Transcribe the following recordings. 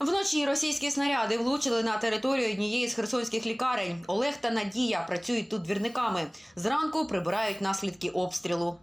Вночі російські снаряди влучили на територію однієї з херсонських лікарень. Олег та Надія працюють тут двірниками. Зранку прибирають наслідки обстрілу.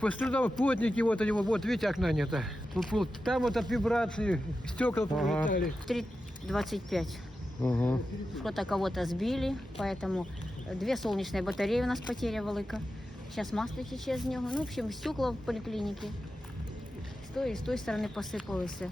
Пострадал плотники, вот они, вот, видите, окна нет. Там вот от вибрации стекла прилетали. 3,25. Что-то кого-то сбили, поэтому две солнечные батареи у нас потеря велика. Сейчас масло тече з нього. Ну, в общем, стекла в поликлинике. З тої, з тої сторони посипалися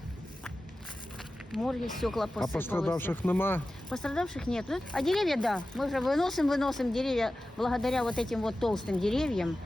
Морги, стекла А посипалися. пострадавших нема. Пострадавших нет. Ну, А деревья, да. Мы вже виносим, виносим деревья. Благодаря вот этим вот толстым деревьям е,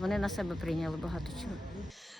вони на себе прийняли багато чого.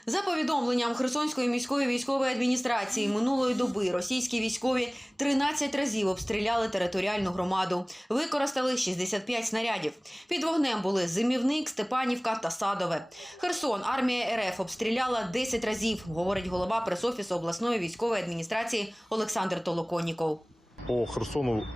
За повідомленням Херсонської міської військової адміністрації минулої доби російські військові 13 разів обстріляли територіальну громаду. Використали 65 снарядів. Під вогнем були Зимівник, Степанівка та Садове. Херсон армія РФ обстріляла 10 разів, говорить голова пресофісу обласної військової адміністрації Олександр Толоконніков. По Херсону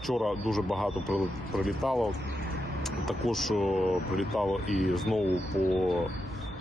вчора дуже багато прилітало. Також прилітало і знову по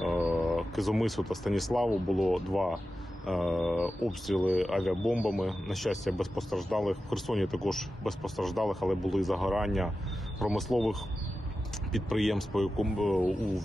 е, Кизомису та Станіславу було два е, обстріли авіабомбами. На щастя, без постраждалих. В Херсоні також без постраждалих, але були загорання промислових підприємств е,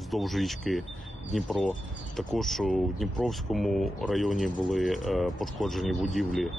вздовж річки Дніпро. Також у Дніпровському районі були е, пошкоджені будівлі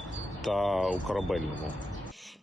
та у корабельному.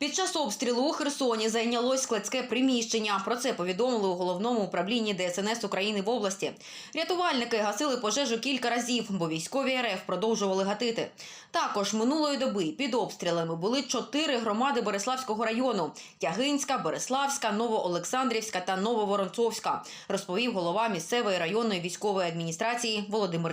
Під час обстрілу у Херсоні зайнялось складське приміщення. Про це повідомили у головному управлінні ДСНС України в області. Рятувальники гасили пожежу кілька разів, бо військові РФ продовжували гатити. Також минулої доби під обстрілами були чотири громади Береславського району: Тягинська, Береславська, Новоолександрівська та Нововоронцовська, розповів голова місцевої районної військової адміністрації Володимир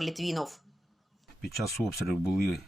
Літвінов. Під час обстрілів були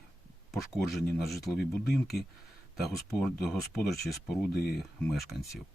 пошкоджені на житлові будинки та господ- господарчі споруди мешканців.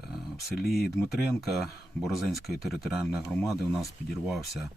Е, В селі Дмитренка Борозенської територіальної громади у нас підірвався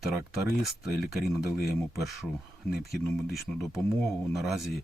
тракторист. Лікарі надали йому першу необхідну медичну допомогу. Наразі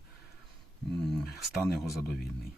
стан його задовільний.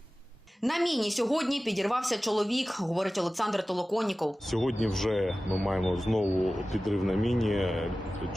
На міні сьогодні підірвався чоловік, говорить Олександр Толоконніков. Сьогодні вже ми маємо знову підрив на міні.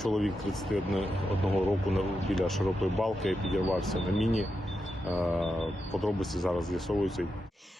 Чоловік 31 року на- біля широкої балки підірвався на міні. Е, Подробиці зараз з'ясовуються.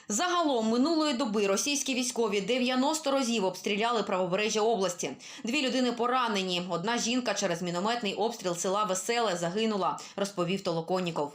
Загалом минулої доби російські військові 90 разів обстріляли правобережжя області. Дві людини поранені. Одна жінка через мінометний обстріл села Веселе загинула, розповів Толоконніков.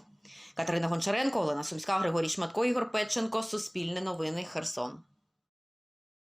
Катерина Гончаренко, Олена Сумська, Григорій Шматко, Ігор Петченко. Суспільне новини. Херсон.